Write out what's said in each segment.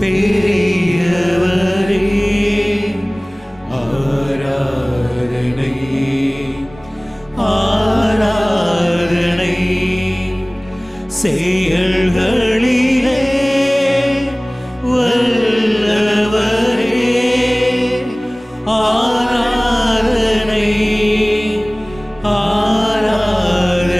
പേരെ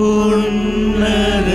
ഉന്നതരേ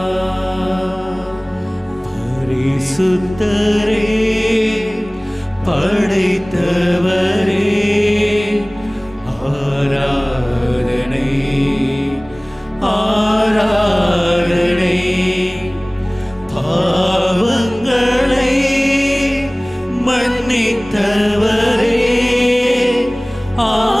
ஆராதனை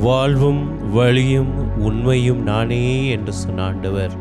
வாழ்வும் வழியும் உண்மையும் நானே என்று சொன்ன ஆண்டவர்.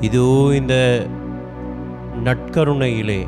இதோ இந்த நட்கருணையிலே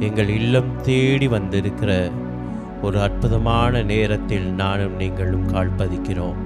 எங்கள் இல்லம் தேடி வந்திருக்கிற ஒரு அற்புதமான நேரத்தில் நானும் நீங்களும் கால் பதிக்கிறோம்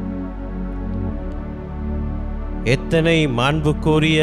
எத்தனை மாண்புக்குரிய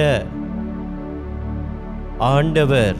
ஆண்டவர்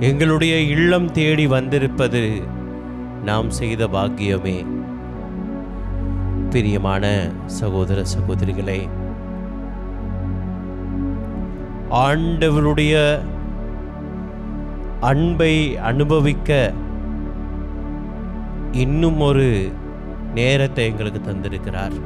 எங்களுடைய இல்லம் தேடி வந்திருப்பது நாம் செய்த பாக்கியமே. பிரியமான சகோதர சகோதரிகளே ஆண்டவருடைய அன்பை அனுபவிக்க இன்னும் ஒரு நேரத்தை எங்களுக்கு தந்திருக்கிறார்.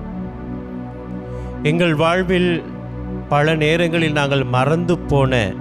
எங்கள் வாழ்வில் பல நேரங்களில் நாங்கள் மறந்து போன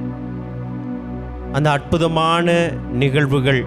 அந்த அற்புதமான நிகழ்வுகள்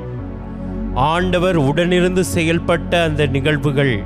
ஆண்டவர் உடனிருந்து செயல்பட்ட அந்த நிகழ்வுகள்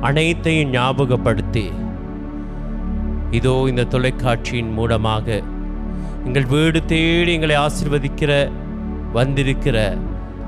அனைத்தையும் ஞாபகப்படுத்தி. இதோ இந்த தொலைக்காட்சியின் மூலமாக எங்கள் வீடு தேடி எங்களை ஆசிர்வதிக்கிற வந்திருக்கிற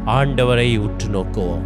ஆண்டவரை உற்று நோக்குவோம்.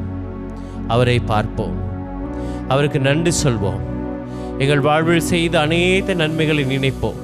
அவரை பார்ப்போம். அவருக்கு நன்றி சொல்வோம். எங்கள் வாழ்வில் செய்த அனைத்து நன்மைகளை நினைப்போம்.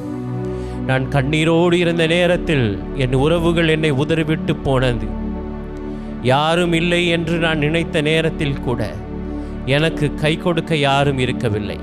நான் கண்ணீரோடு இருந்த நேரத்தில் என் உறவுகள் என்னை உதறிவிட்டு போனது. யாரும் இல்லை என்று நான் நினைத்த நேரத்தில் கூட எனக்கு கை கொடுக்க யாரும் இருக்கவில்லை.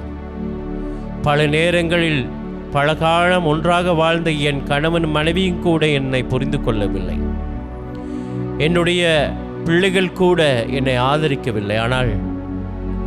பல நேரங்களில் பல காலம் ஒன்றாக வாழ்ந்த என் கணவன் மனைவியும் கூட என்னை புரிந்து கொள்ளவில்லை. என்னுடைய பிள்ளைகள் கூட என்னை ஆதரிக்கவில்லை. ஆனால்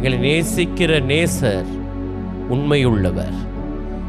எங்களை நேசிக்கிற நேசர் உண்மையுள்ளவர்.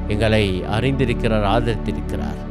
எங்களை அறிந்திருக்கிறார் ஆதரித்திருக்கிறார்.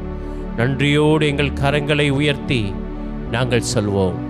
நன்றியோடு எங்கள் கரங்களை உயர்த்தி நாங்கள் சொல்வோம்.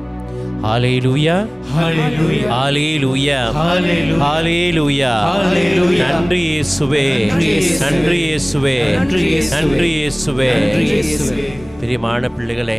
நன்றி இயேசுவே நன்றி இயேசுவே. நன்றி இயேசுவே நன்றி இயேசுவே. நன்றி இயேசுவே நன்றி இயேசுவே. பிரியமான பிள்ளைகளே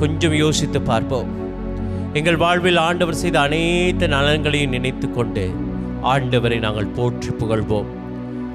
கொஞ்சம் யோசித்து பார்ப்போம். எங்கள் வாழ்வில் ஆண்டவர் செய்த அனைத்து நலன்களையும் நினைத்து கொண்டு ஆண்டவரை நாங்கள் போற்றி புகழ்வோம்.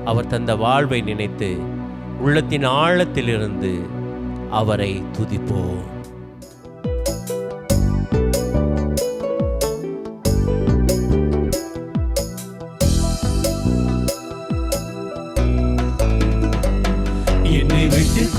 அவர் தந்த வாழ்வை நினைத்து உள்ளத்தின் ஆழத்திலிருந்து அவரை துதிப்போம்.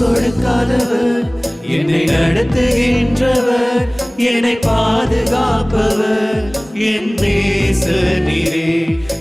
கொடுக்காதவர். என்னை நடத்துகின்றவர். என்னை பாதுகாப்பவர். என் நேசனீரே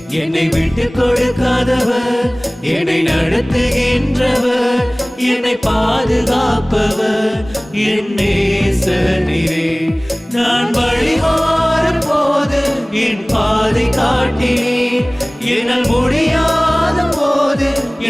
என்னை விட்டு கொடுக்காதவர். என்னை நடத்துகின்றவர். என்னை பாதுகாப்பவர். என் நேசனீரே நான் வழிமாறும் போது என் பாதை காட்டினேன் என்னால் முடியா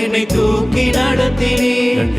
என்னை தூக்கி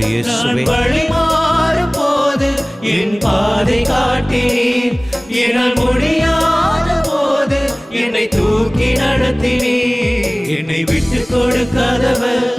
இயேசுவே. நான் வழி மாறும் போது என் பாதை காட்டினேன் என்னால் முடியாத போது என்னை தூக்கி நடத்தினேன் என்னை விட்டு கொடுக்காதவர்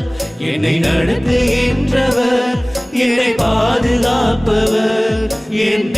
என்னை நடத்துகின்றவர் என்னை பாதுகாப்பவர் என்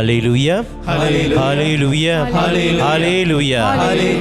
ஹalleluya ஹalleluya. ஹalleluya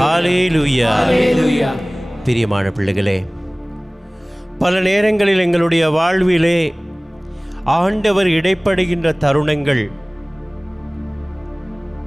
ஹalleluya. ஹalleluya பிரியமான பிள்ளைகளே பல நேரங்களில் எங்களுடைய வாழ்விலே ஆண்டவர் இடைப்படுகின்ற தருணங்கள்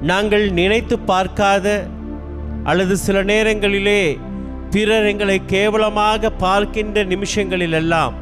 நாங்கள் நினைத்து பார்க்காத அல்லது சில நேரங்களிலே பிறர் எங்களை கேவலமாக பார்க்கின்ற நிமிஷங்களிலெல்லாம்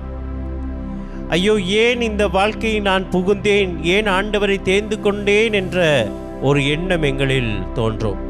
ஐயோ ஏன் இந்த வாழ்க்கையை நான் புகுந்தேன்? ஏன் ஆண்டவரை தேர்ந்து கொண்டேன்? என்ற ஒரு எண்ணம் எங்களில் தோன்றும்.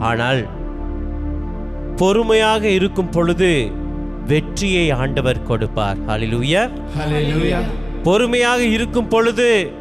ஆனால் பொறுமையாக இருக்கும் பொழுது வெற்றியை ஆண்டவர் கொடுப்பார். ஹalleluya பொறுமையாக இருக்கும் பொழுது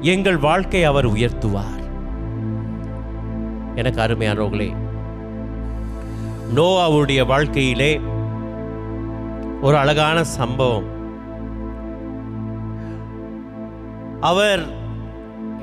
எங்கள் வாழ்க்கை அவர் உயர்த்துவார். எனக்கு அருமையானவர்களே நோவாவுடைய வாழ்க்கையிலே ஒரு அழகான சம்பவம். அவர்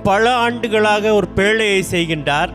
பல ஆண்டுகளாக ஒரு பேழையை செய்கின்றார்.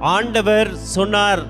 ஆண்டவர் சொன்னார்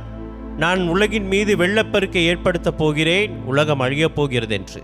நான் உலகின் மீது வெள்ளப்பெருக்கை ஏற்படுத்தப் போகிறேன் உலகம் அழியப் போகிறது என்று.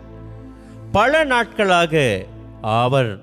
பல நாட்களாக அவர்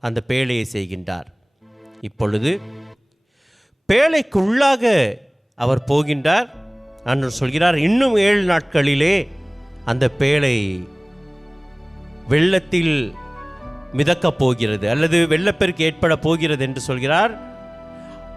அந்த பேழையை செய்கின்றார். இப்பொழுது பேழைக்குள்ளாக அவர் போகின்றார். அன்று சொல்கிறார் இன்னும் ஏழு நாட்களிலே அந்த பேழை வெள்ளத்தில் மிதக்கப் போகிறது அல்லது வெள்ளப்பெருக்கு ஏற்பட போகிறது என்று சொல்கிறார்.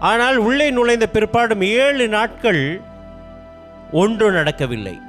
ஆனால் உள்ளே நுழைந்த பிற்பாடும் ஏழு நாட்கள் ஒன்றும் நடக்கவில்லை.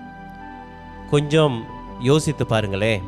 கொஞ்சம் யோசித்து பாருங்களே.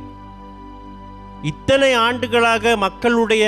இத்தனை ஆண்டுகளாக மக்களுடைய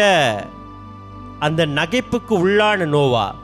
அந்த நகைப்புக்கு உள்ளான நோவா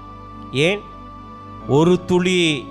ஏன்? ஒரு துளி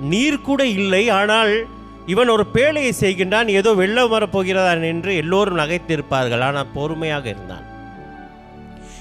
நீர் கூட இல்லை ஆனால் இவன் ஒரு பேழையை செய்கின்றான் ஏதோ வெள்ளம் வரப்போகிறதான் என்று எல்லோரும் நகைத்திருப்பார்கள் ஆனால் பொறுமையாக இருந்தான்.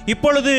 இப்பொழுது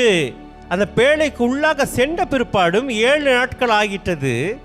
அந்த பேழைக்கு உள்ளாக சென்ற பிற்பாடும் ஏழு நாட்கள் ஆகிட்டது.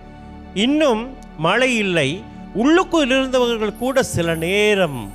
இன்னும் மழை இல்லை உள்ளுக்குள் இருந்தவர்கள் கூட சில நேரம்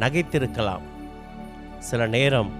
நகைத்திருக்கலாம். சில நேரம்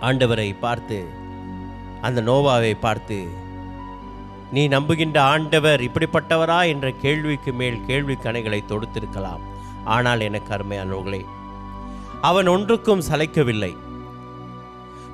ஆண்டவரை பார்த்து அந்த நோவாவை பார்த்து நீ நம்புகின்ற ஆண்டவர் இப்படிப்பட்டவரா என்ற கேள்விக்கு மேல் கேள்வி கணைகளை தொடுத்திருக்கலாம். ஆனால் எனக்கு அருமையானவர்களே அவன் ஒன்றுக்கும் சளைக்கவில்லை.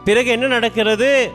பிறகு என்ன நடக்கிறது?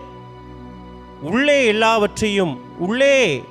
உள்ளே எல்லாவற்றையும் உள்ளே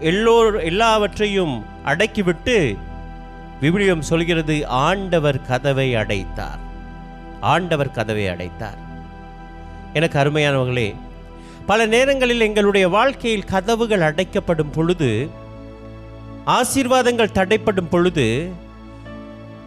எல்லோர் எல்லாவற்றையும் அடக்கிவிட்டு விவிலியம் சொல்கிறது ஆண்டவர் கதவை அடைத்தார். ஆண்டவர் கதவை அடைத்தார். எனக்கு அருமையானவர்களே பல நேரங்களில் எங்களுடைய வாழ்க்கையில் கதவுகள் அடைக்கப்படும் பொழுது ஆசீர்வாதங்கள் தடைப்படும் பொழுது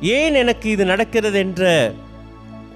ஏன் எனக்கு இது நடக்கிறது என்ற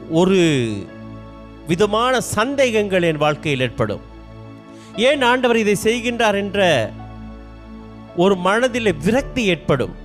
ஒரு விதமான சந்தேகங்கள் என் வாழ்க்கையில் ஏற்படும். ஏன் ஆண்டவர் இதை செய்கின்றார் என்ற ஒரு மனதில் விரக்தி ஏற்படும்.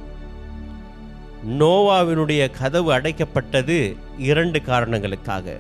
நோவாவினுடைய கதவு அடைக்கப்பட்டது இரண்டு காரணங்களுக்காக.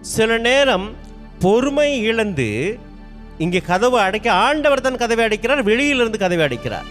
சில நேரம் பொறுமை இழந்து இங்கே கதவு அடைக்க ஆண்டவர் தான் கதவை அடைக்கிறார் வெளியிலிருந்து கதவை அடைக்கிறார்.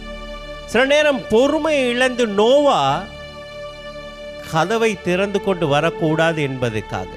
சில நேரம் பொறுமை இழந்து நோவா கதவை திறந்து கொண்டு வரக்கூடாது என்பதற்காக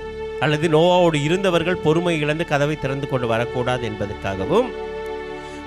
அல்லது நோவாவோடு இருந்தவர்கள் பொறுமை இழந்து கதவை திறந்து கொண்டு வரக்கூடாது என்பதற்காகவும்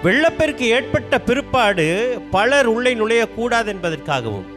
வெள்ளப்பெருக்கு ஏற்பட்ட பிற்பாடு பலர் உள்ளே நுழையக்கூடாது என்பதற்காகவும்.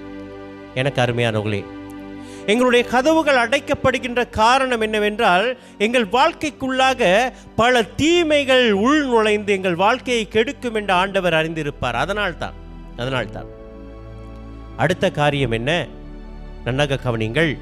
எனக்கு அருமையானவர்களே எங்களுடைய கதவுகள் அடைக்கப்படுகின்ற காரணம் என்னவென்றால் எங்கள் வாழ்க்கைக்குள்ளாக பல தீமைகள் உள் நுழைந்து எங்கள் வாழ்க்கையை கெடுக்கும் என்று ஆண்டவர் அறிந்திருப்பார். அதனால்தான் அதனால்தான். அடுத்த காரியம் என்ன? நன்னாக கவனிங்கள்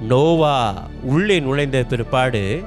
நோவா உள்ளே நுழைந்த பிற்பாடு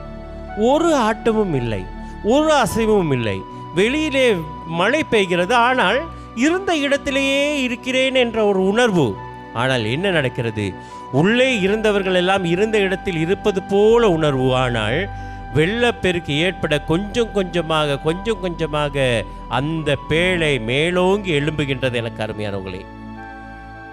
ஒரு ஆட்டமும் இல்லை ஒரு அசைவும் இல்லை. வெளியிலே மழை பெய்கிறது ஆனால் இருந்த இடத்திலேயே இருக்கிறேன் என்ற ஒரு உணர்வு. ஆனால் என்ன நடக்கிறது? உள்ளே இருந்தவர்கள் எல்லாம் இருந்த இடத்தில் இருப்பது போல உணர்வு. ஆனால் வெள்ளப்பெருக்கு ஏற்பட கொஞ்சம் கொஞ்சமாக கொஞ்சம் கொஞ்சமாக அந்த பேழை மேலோங்கி எழும்புகின்றது எனக்கு அருமையானவங்களே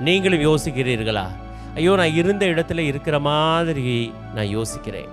நீங்களும் யோசிக்கிறீர்களா? ஐயோ நான் இருந்த இடத்துல இருக்கிற மாதிரி நான் யோசிக்கிறேன்.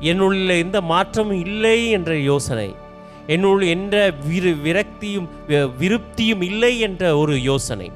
என்னுள்ள எந்த மாற்றமும் இல்லை என்ற யோசனை. என்னுள் என்ற விரு விரக்தியும் வி- விருப்தியும் இல்லை என்ற ஒரு யோசனை.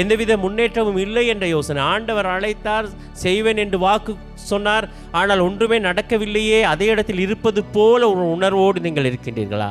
எந்தவித முன்னேற்றமும் இல்லை என்ற யோசனை. ஆண்டவர் அழைத்தார் செய்வேன் என்று வாக்கு சொன்னார். ஆனால் ஒன்றுமே நடக்கவில்லையே அதே இடத்தில் இருப்பது போல ஒரு உணர்வோடு நீங்கள் இருக்கின்றீர்களா?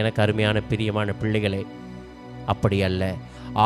எனக்கு அருமையான பிரியமான பிள்ளைகளே அப்படி அல்ல.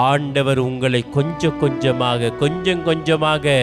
ஆண்டவர் உங்களை கொஞ்சம் கொஞ்சமாக கொஞ்சம் கொஞ்சமாக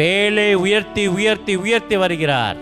மேலே உயர்த்தி உயர்த்தி உயர்த்தி வருகிறார்.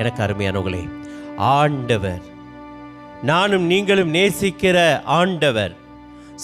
எனக்கு அருமையானவர்களே ஆண்டவர் நானும் நீங்களும் நேசிக்கிற ஆண்டவர்.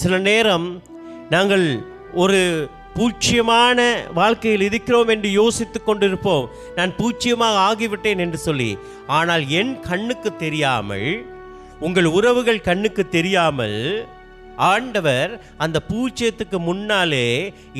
சில நேரம் நாங்கள் ஒரு பூச்சியமான வாழ்க்கையில் இருக்கிறோம் என்று யோசித்து கொண்டிருப்போம். நான் பூச்சியமாக ஆகிவிட்டேன் என்று சொல்லி ஆனால் என் கண்ணுக்கு தெரியாமல் உங்கள் உறவுகள் கண்ணுக்கு தெரியாமல் ஆண்டவர் அந்த பூச்சியத்துக்கு முன்னாலே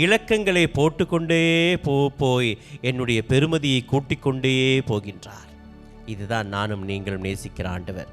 இலக்கங்களை போட்டுக்கொண்டே போ போய் என்னுடைய பெருமதியை கூட்டிக்கொண்டே போகின்றார். இதுதான் நானும் நீங்களும் நேசிக்கிற ஆண்டவர்.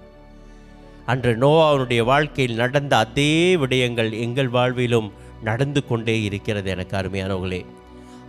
அன்று நோவாவுடைய வாழ்க்கையில் நடந்த அதே விடயங்கள் எங்கள் வாழ்விலும் நடந்து கொண்டே இருக்கிறது எனக்கு அருமையானவர்களே.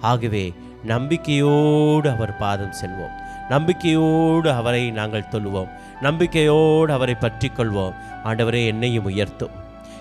ஆகவே நம்பிக்கையோடு அவர் பாதம் செல்வோம். நம்பிக்கையோடு அவரை நாங்கள் தொழுவோம். நம்பிக்கையோடு அவரை பற்றி கொள்வோம். ஆண்டவரே என்னையும் உயர்த்தும்.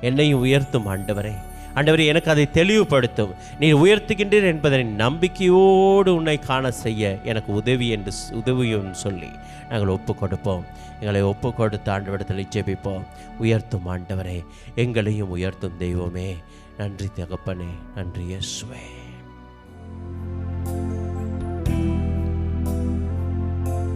என்னையும் உயர்த்தும் ஆண்டவரே. ஆண்டவரே எனக்கு அதை தெளிவுபடுத்தும். நீர் உயர்த்துகின்றீர் என்பதை நம்பிக்கையோடு உன்னை காண செய்ய எனக்கு உதவி என்று உதவியும் சொல்லி நாங்கள் ஒப்பு கொடுப்போம் எங்களை ஒப்பு கொடுத்து ஆண்டவரிடத்தில் ஜெபிப்போம். உயர்த்தும் ஆண்டவரே எங்களையும் உயர்த்தும் தெய்வமே. நன்றி தகப்பனே நன்றி இயேசுவே.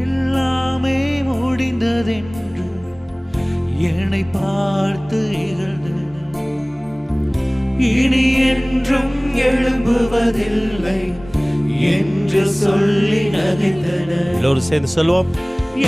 எல்லாமே முடிந்ததென்று என்னை பார்த்து இனி என்றும் எழும்புவதில்லை என்று சொல்லி நகைத்தனர் எல்லோரும் சேர்ந்து சொல்லுவோம்.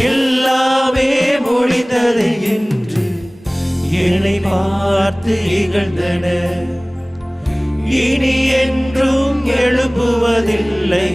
எல்லாமே முடிந்தது என்று என்னை பார்த்து இகழ்ந்தனர் இனி என்றும் எழும்புவதில்லை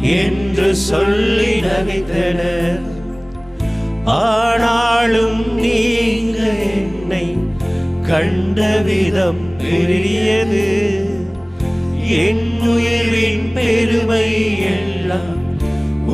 என்று சொல்லி நகைத்தனர் ஆனாலும் நீங்க என்னை கண்ட விதம் பெரியது. என் உயிரின் பெருமை எல்லாம்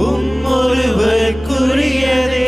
உம் ஒருவருக்குரியதே.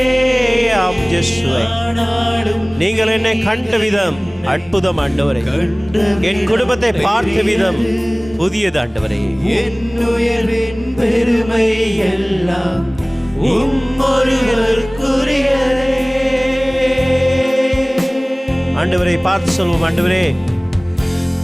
ஆம் இயேசுவே. ஆனாலும் நீங்கள் என்னை கண்ட விதம் அற்புதம் ஆண்டவரே. என் குடும்பத்தை பார்த்த விதம் புதியது ஆண்டவரே. என் உயர்வின் பெருமை எல்லாம் ஆண்டவரை பார்த்து சொல்வோம் ஆண்டவரே.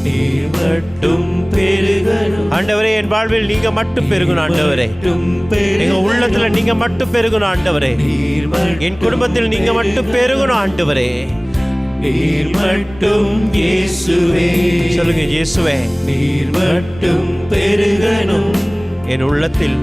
நீர் மட்டும் பெருகணும். ஆண்டவரே என் வாழ்வில் நீங்க மட்டும் பெருகணும் ஆண்டவரே. எங்க உள்ளத்துல நீங்க மட்டும் பெருகணும் ஆண்டவரே. என் குடும்பத்தில் நீங்க மட்டும் பெருகணும் ஆண்டவரே. நீர் மட்டும் இயேசுவே. சொல்லுங்க இயேசுவே. நீர் மட்டும் பெருகணும். என் உள்ளத்தில்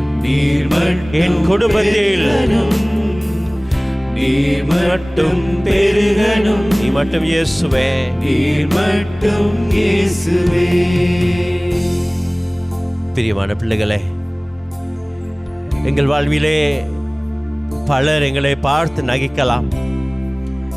என் குடும்பத்தில். நீர் மட்டும் பெருகணும். நீ மட்டும் இயேசுவே. நீர் மட்டும் இயேசுவே. பிரியமான பிள்ளைகளே எங்கள் வாழ்விலே பலர் எங்களை பார்த்து நகைக்கலாம்.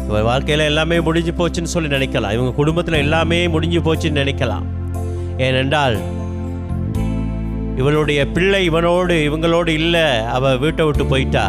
இவன் வாழ்க்கையில் எல்லாமே முடிஞ்சு போச்சுன்னு சொல்லி நினைக்கலாம். இவங்க குடும்பத்தில் எல்லாமே முடிஞ்சு போச்சுன்னு நினைக்கலாம். ஏனென்றால் இவளுடைய பிள்ளை இவனோடு இவங்களோடு இல்லை அவள் வீட்டை விட்டு போயிட்டா.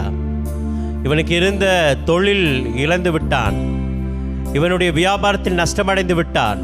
இவனுக்கு இருந்த தொழில் இழந்து விட்டான். இவனுடைய வியாபாரத்தில் நஷ்டமடைந்து விட்டான்.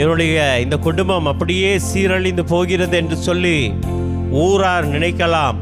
இவனுடைய இந்த குடும்பம் அப்படியே சீரழிந்து போகிறது என்று சொல்லி ஊரார் நினைக்கலாம்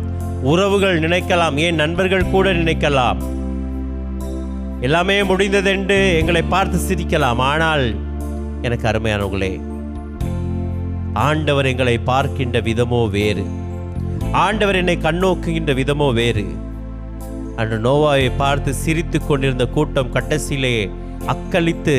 உறவுகள் நினைக்கலாம் ஏன் நண்பர்கள் கூட நினைக்கலாம். எல்லாமே முடிந்ததென்று எங்களை பார்த்து சிரிக்கலாம். ஆனால் எனக்கு அருமையானவர்களே ஆண்டவர் எங்களை பார்க்கின்ற விதமோ வேறு. ஆண்டவர் என்னை கண்ணோக்குகின்ற விதமோ வேறு. அன்று நோவாவை பார்த்து சிரித்து கொண்டிருந்த கூட்டம் கட்டசிலே அக்களித்து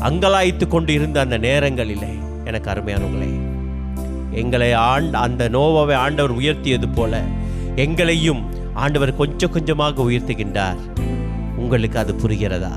அங்கலாய்த்து கொண்டிருந்த அந்த நேரங்களிலே எனக்கு அருமையானவங்களே எங்களை ஆண்ட அந்த நோவாவை ஆண்டவர் உயர்த்தியது போல எங்களையும் ஆண்டவர் கொஞ்சம் கொஞ்சமாக உயர்த்துகின்றார். உங்களுக்கு அது புரிகிறதா?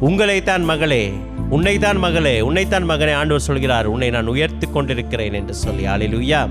உங்களைத்தான் மகளே உன்னைத்தான் மகளே உன்னைத்தான் மகனே ஆண்டவர் சொல்கிறார் உன்னை நான் உயர்த்தி கொண்டிருக்கிறேன் என்று சொல்லி. ஹalleluya.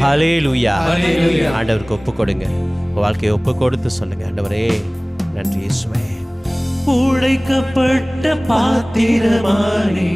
ஹalleluya. ஆண்டவருக்கு ஒப்பு கொடுங்க வாழ்க்கையை ஒப்பு கொடுத்து சொல்லுங்க ஆண்டவரே நன்றி இயேசுவே. உடைக்கப்பட்ட பாத்திரமானே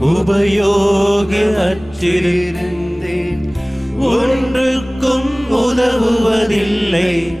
உபயோக அற்றிருந்தேன். ஒன்றுக்கும் உதவுவதில்லை.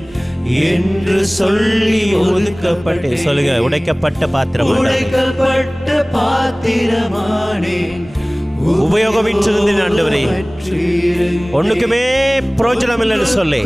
என்று சொல்லி ஒதுக்கப்பட்டேன். சொல்லுங்க உடைக்கப்பட்ட பாத்திரம். உடைக்கப்பட்ட பாத்திரமானே. உபயோகமிற்றிருந்தேன் ஆண்டவரே. ஒண்ணுக்குமே பிரயோஜனம் இல்லைன்னு சொல்லி.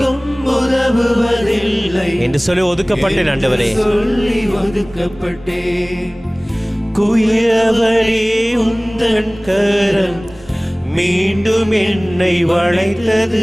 என்று சொல்லி ஒதுக்கப்பட்டேன் ஆண்டவரே. சொல்லி ஒதுக்கப்பட்டேன். குயவரே உந்தன் கரம் மீண்டும் என்னை வளைத்தது.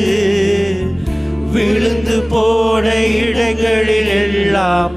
விழுந்து போன இடங்களில் எல்லாம்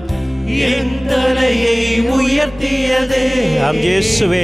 என் தலையை உயர்த்தியது. ஆம் இயேசுவே.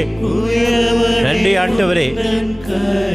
நன்றி ஆண்டவரே.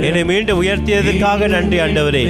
என்னை மீண்டும் உயர்த்தியதற்காக நன்றி ஆண்டவரே.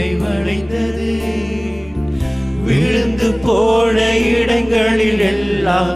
விழுந்து போன இடங்களில் எல்லாம்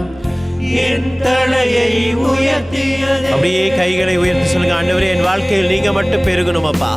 என் தலையை உயர்த்தியது. அப்படியே கைகளை உயர்த்தி சொல்லுங்க ஆண்டவரே என் வாழ்க்கையில் நீங்க மட்டும் பெருகணும் அப்பா.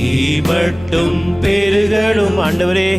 நீ மட்டும் பெருகணும் ஆண்டவரே.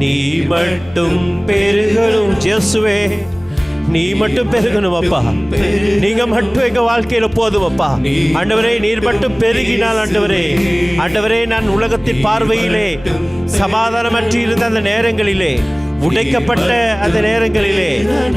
நீ மட்டும் பெருகணும் இயேசுவே நீ மட்டும் பெருகணும் அப்பா. நீங்க மட்டும் எங்க வாழ்க்கையில போதும் அப்பா. ஆண்டவரே நீர் மட்டும் பெருகினால் ஆண்டவரே. ஆண்டவரே நான் உலகத்தின் பார்வையிலே சமாதானமற்றி இருந்த அந்த நேரங்களிலே உடைக்கப்பட்ட அந்த நேரங்களிலே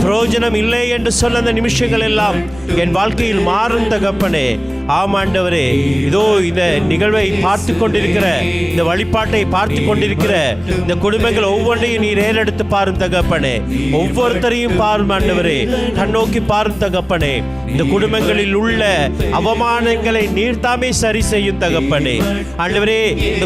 பிரயோஜனம் இல்லை என்று சொன்ன அந்த நிமிஷங்கள் எல்லாம் என் வாழ்க்கையில் மாறும் தகப்பனே. ஆமாண்டவரே இதோ இந்த நிகழ்வை பார்த்து கொண்டிருக்கிற இந்த வழிபாட்டை பார்த்து கொண்டிருக்கிற இந்த குடும்பங்கள் ஒவ்வொன்றையும் நீர் ஏறெடுத்து பாரும் தகப்பனே. ஒவ்வொருத்தரையும் பாரும் ஆண்டவரே கண்ணோக்கி பாரும் தகப்பனே. இந்த குடும்பங்களில் உள்ள அவமானங்களை நீர் தாமே சரி செய்யும் தகப்பனே. ஆண்டவரே இந்த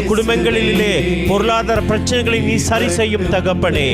குடும்பங்களிலே பொருளாதார பிரச்சனைகளை நீ சரி செய்யும் தகப்பனே.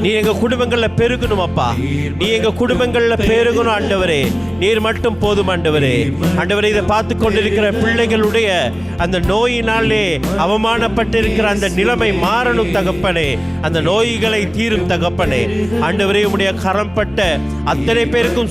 நீ எங்க குடும்பங்கள்ல பெருகணும் அப்பா. நீ எங்க குடும்பங்கள்ல பெருகணும் ஆண்டவரே. நீர் மட்டும் போதும் ஆண்டவரே. ஆண்டவரே இதை பார்த்து கொண்டிருக்கிற பிள்ளைகளுடைய அந்த நோயினாலே அவமானப்பட்டிருக்கிற அந்த நிலைமை மாறணும் தகப்பனே. அந்த நோய்களை தீரும் தகப்பனே. ஆண்டவரே உடைய கரம்பட்ட அத்தனை பேருக்கும்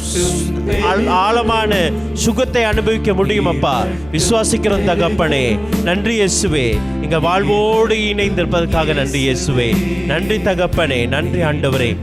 ஆழ்- ஆழமான சுகத்தை அனுபவிக்க முடியும் அப்பா விசுவாசிக்கிற தகப்பனே நன்றி இயேசுவே. எங்க வாழ்வோடு இணைந்திருப்பதற்காக நன்றி இயேசுவே. நன்றி தகப்பனே நன்றி ஆண்டவரே.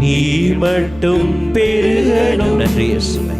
நீ மட்டும் பெருகணும். நன்றி இயேசுவே.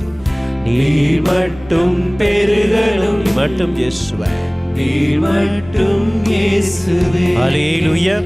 நீ மட்டும் பெருகணும் நீ மட்டும் இயேசுவே. நீ மட்டும் இயேசுவே ஹalleluya.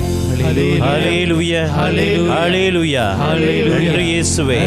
ஹalleluya. ஹalleluya. நன்றி இயேசுவே.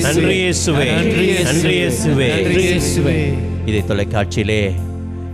நன்றி இயேசுவே. நன்றி இயேசுவே. இயேசுவே. இதை தொலைக்காட்சியிலே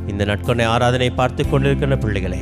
இந்த நட்கொண்டை ஆராதனை பார்த்து கொண்டிருக்கிற பிள்ளைகளே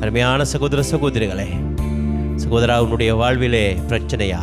அருமையான சகோதர சகோதரிகளே சகோதரா உன்னுடைய வாழ்விலே பிரச்சனையா?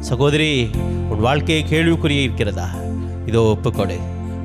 சகோதரி உன் வாழ்க்கையை கேள்விக்குரிய இருக்கிறதா? இதோ ஒப்புக்கொடு.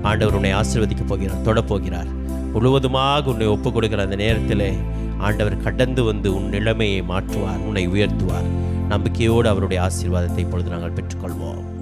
ஆண்டவர் உன்னை ஆசிர்வதிக்கப் போகிறார் தொடப்போகிறார் முழுவதுமாக உன்னை ஒப்புக் கொடுக்கிற அந்த நேரத்தில் ஆண்டவர் கடந்து வந்து உன் நிலைமையை மாற்றுவார் உன்னை உயர்த்துவார். நம்பிக்கையோடு அவருடைய ஆசீர்வாதத்தை இப்பொழுது நாங்கள் பெற்றுக்கொள்வோம்.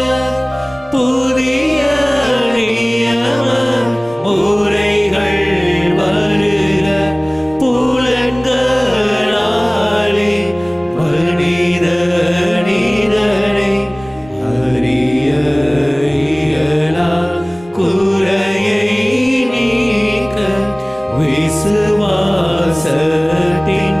விசுவாசத்தின்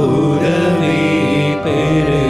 உறவே பெரு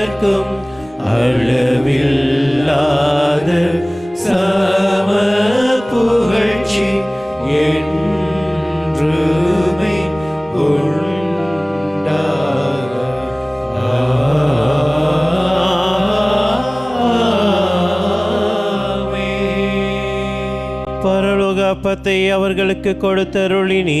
அப்பத்தை அவர்களுக்கு கொடுத்தருளினீ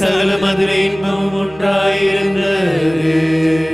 சகல மதுரை இன்பமும் ஒன்றாயிருந்தது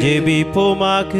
ஜெபிப்போமாக.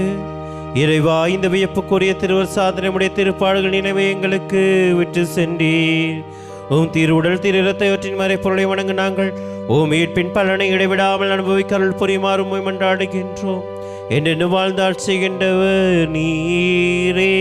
இறைவா இந்த வியப்புக்குரிய திருவர் சாதனையுடைய திருப்பாடுகள் நினைவை எங்களுக்கு விட்டு சென்றீர். உம் திருவுடல் திரு இரத்தையவற்றின் மறைப்பொருளை வணங்க நாங்கள். ஓம் மீட்பின் பலனை இடைவிடாமல் அனுபவிக்க அருள் புரியுமாறு உம்மை மன்றாடுகின்றோம். என்று வாழ்ந்தால் செய்கின்றவர் நீரே.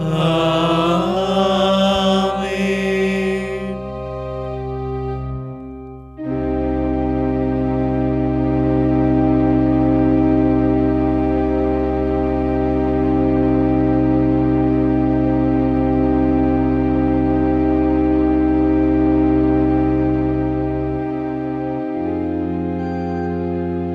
ஆமென்.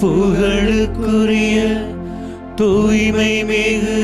புகழுக்குரிய தூய்மை மிகு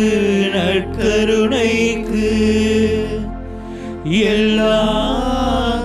நற்கருணைக்கு எல்லா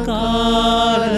காலமும்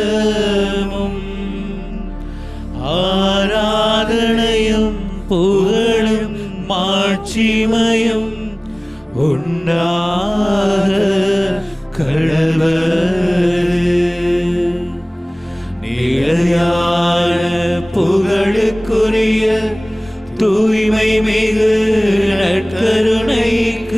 ஆராதனையும் புகழும் மாட்சிமையும் உண்டாக கடவது நிலையான புகழுக்கு தூய்மை மிகு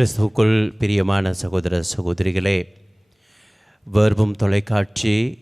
கிறிஸ்துவுக்குள் பிரியமான சகோதர சகோதரிகளே வேர்பும் தொலைக்காட்சி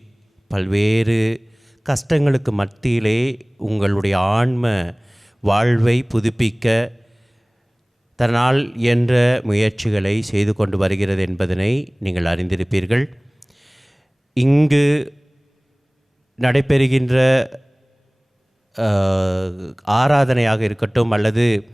பல்வேறு கஷ்டங்களுக்கு மத்தியிலே உங்களுடைய ஆன்ம வாழ்வை புதுப்பிக்க தன்னால் என்ற முயற்சிகளை செய்து கொண்டு வருகிறது என்பதனை நீங்கள் அறிந்திருப்பீர்கள். இங்கு நடைபெறுகின்ற ஆராதனையாக இருக்கட்டும் அல்லது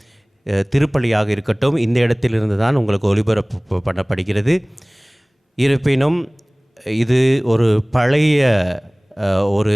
திருப்பலியாக இருக்கட்டும் இந்த இடத்திலிருந்து தான் உங்களுக்கு ஒளிபரப்பு பண்ணப்படுகிறது. இருப்பினும் இது ஒரு பழைய ஒரு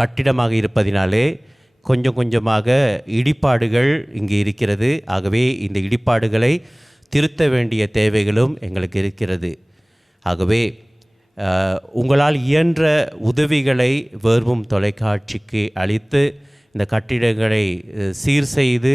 கட்டிடமாக இருப்பதினாலே கொஞ்சம் கொஞ்சமாக இடிபாடுகள் இங்கு இருக்கிறது. ஆகவே இந்த இடிபாடுகளை திருத்த வேண்டிய தேவைகளும் எங்களுக்கு இருக்கிறது. ஆகவே உங்களால் இயன்ற உதவிகளை வேர்வும் தொலைக்காட்சிக்கு அளித்து இந்த கட்டிடங்களை சீர் செய்து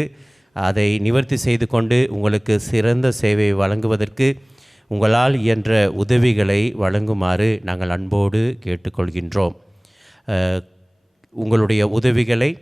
அதை நிவர்த்தி செய்து கொண்டு உங்களுக்கு சிறந்த சேவையை வழங்குவதற்கு உங்களால் இயன்ற உதவிகளை வழங்குமாறு நாங்கள் அன்போடு கேட்டுக்கொள்கின்றோம். உங்களுடைய உதவிகளை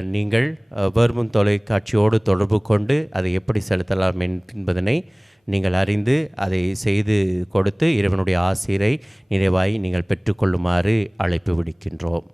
நீங்கள் அஹ், தொலைக்காட்சியோடு தொடர்பு கொண்டு அதை எப்படி செலுத்தலாம் என்பதனை நீங்கள் அறிந்து அதை செய்து கொடுத்து இறைவனுடைய ஆசிரை நிறைவாய் நீங்கள் பெற்றுக்கொள்ளுமாறு அழைப்பு விடுக்கின்றோம்.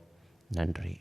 நன்றி.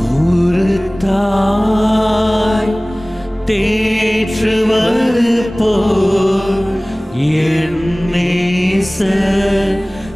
ஒரு தாய் தேற்றுவது போல் என்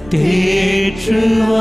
தேற்றுவார்.